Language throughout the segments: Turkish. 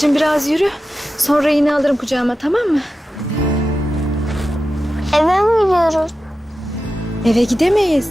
Ablacığım biraz yürü. Sonra yine alırım kucağıma tamam mı? Eve mi gidiyoruz? Eve gidemeyiz.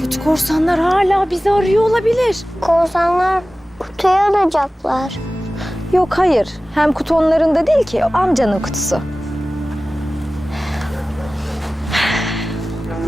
Kötü korsanlar hala bizi arıyor olabilir. Korsanlar kutuyu alacaklar. Yok hayır. Hem kutu onların da değil ki. Amcanın kutusu.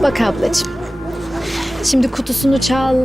Bak ablacığım. Şimdi kutusunu çal...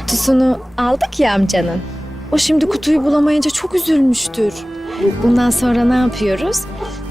Kutusunu aldık ya amcanın. O şimdi kutuyu bulamayınca çok üzülmüştür. Bundan sonra ne yapıyoruz?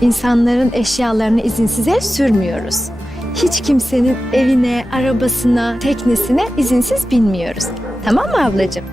İnsanların eşyalarını izinsiz ev sürmüyoruz. Hiç kimsenin evine, arabasına, teknesine izinsiz binmiyoruz. Tamam mı ablacığım?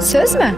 Söz mü?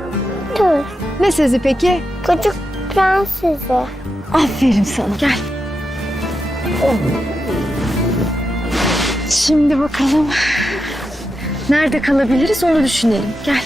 Dur. Ne sözü peki? Küçük prensesi. Aferin sana. Gel. Şimdi bakalım. Nerede kalabiliriz onu düşünelim. Gel.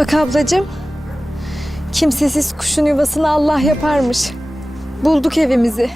Bak ablacığım. Kimsesiz kuşun yuvasını Allah yaparmış. Bulduk evimizi.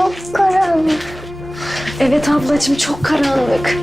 Çok karanlık. Evet ablacığım çok karanlık.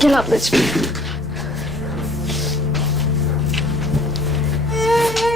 Gel ablacığım.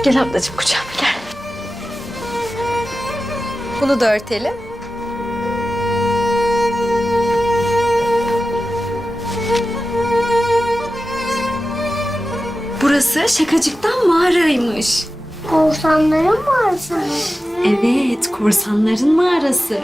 Gel ablacığım kucağıma gel. Bunu da örtelim. Burası şakacıktan mağaraymış. Korsanların var sana. Evet, korsanların mağarası.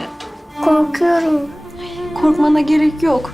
Korkuyorum. Korkmana gerek yok.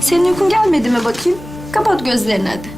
Senin uykun gelmedi mi bakayım? Kapat gözlerini hadi.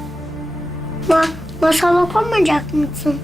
Bak masal okumayacak mısın?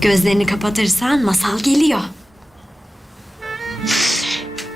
Gözlerini kapatırsan masal geliyor.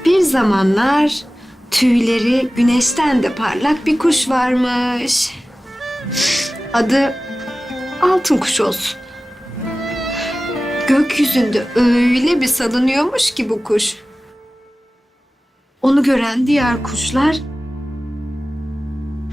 Bir zamanlar tüyleri güneşten de parlak bir kuş varmış. Adı altın kuş olsun. Gökyüzünde öyle bir salınıyormuş ki bu kuş. Onu gören diğer kuşlar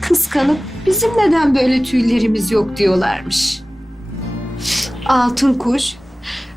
kıskanıp bizim neden böyle tüylerimiz yok diyorlarmış. Altın kuş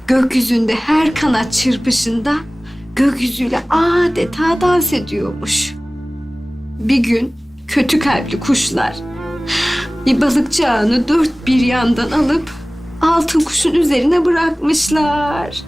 gökyüzünde her kanat çırpışında gökyüzüyle adeta dans ediyormuş. Bir gün kötü kalpli kuşlar bir balıkçı ağını dört bir yandan alıp altın kuşun üzerine bırakmışlar.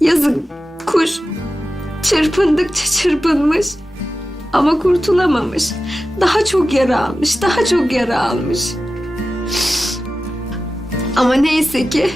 Yazık kuş çırpındıkça çırpınmış ama kurtulamamış. Daha çok yara almış, daha çok yara almış. Ama neyse ki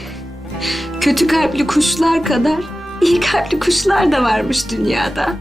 kötü kalpli kuşlar kadar iyi kalpli kuşlar da varmış dünyada.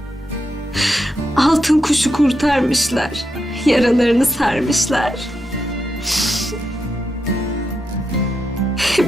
Altın kuşu kurtarmışlar. Yaralarını sarmışlar.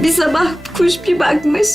Bir sabah kuş bir bakmış,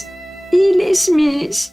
iyileşmiş.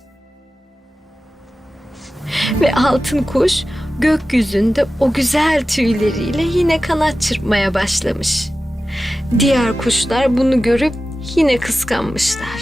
Ve altın kuş gökyüzünde o güzel tüyleriyle yine kanat çırpmaya başlamış. Diğer kuşlar bunu görüp yine kıskanmışlar.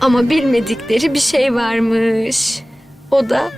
Ama bilmedikleri bir şey varmış. O da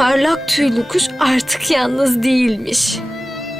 parlak tüylü kuş artık yalnız değilmiş.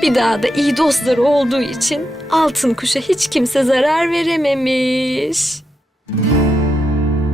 Bir daha da iyi dostları olduğu için altın kuşa hiç kimse zarar verememiş.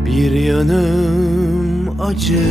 Bir yanım acı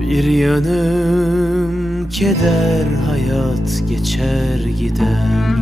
Bir yanım keder hayat geçer gider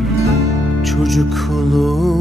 Çocukluğum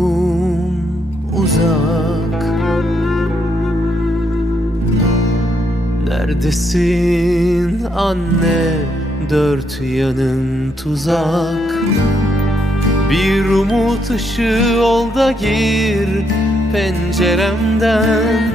uzak Neredesin anne? Dört yanın tuzak. Bir umut ışığı ol da gir penceremden.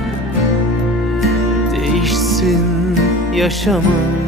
Değişsin yaşamım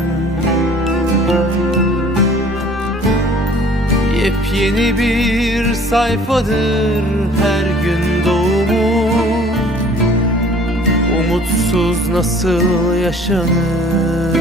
Yepyeni bir sayfadır her gün doğumu Umutsuz nasıl yaşanır?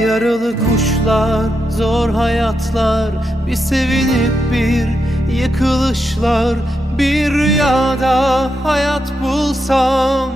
Yaralı kuşlar, zor hayatlar Bir sevinip bir yıkılışlar. Bir rüyada hayat bulsam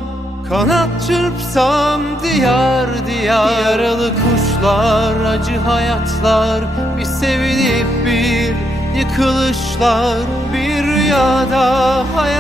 Kanat çırpsam diyar diyar. Yaralı kuşlar, acı hayatlar Bir sevinip bir yıkılışlar. Bir rüyada hayat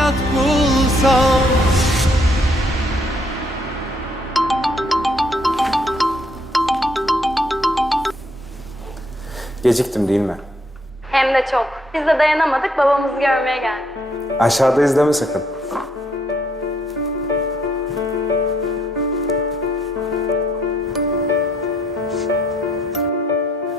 Geciktim değil mi? Hem de çok. Biz de dayanamadık, babamızı görmeye geldik. Aşağıda izleme sakın.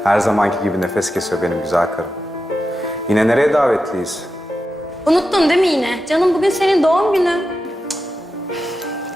Her zamanki gibi nefes kesiyor benim güzel karım. Yine nereye davetliyiz? Unuttun değil mi yine? Canım bugün senin doğum günün.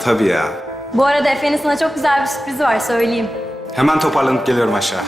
Tabii ya. Bu arada Efe'nin sana çok güzel bir sürprizi var, söyleyeyim. Hemen toparlanıp geliyorum aşağı.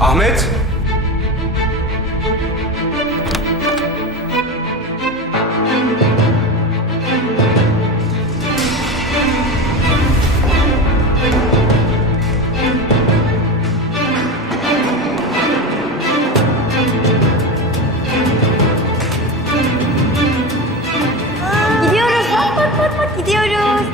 Ahmet!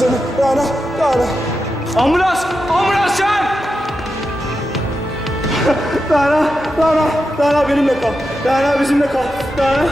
Gözünü. Rana, Rana. Ambulans! Ambulans çağır! Rana, Rana, Rana benimle kal. Rana bizimle kal. Rana.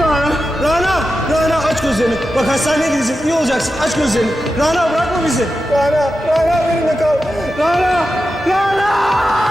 Rana, Rana, Rana aç gözlerini. Bak hastaneye gideceğiz. İyi olacaksın. Aç gözlerini. Rana bırakma bizi. Rana, Rana benimle kal. Rana. Rana.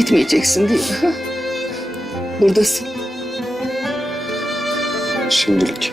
Gitmeyeceksin değil mi? Buradasın. Şimdilik.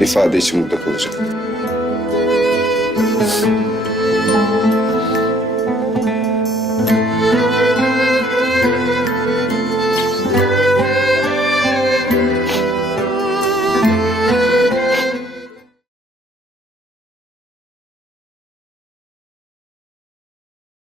İfade için burada kalacağım.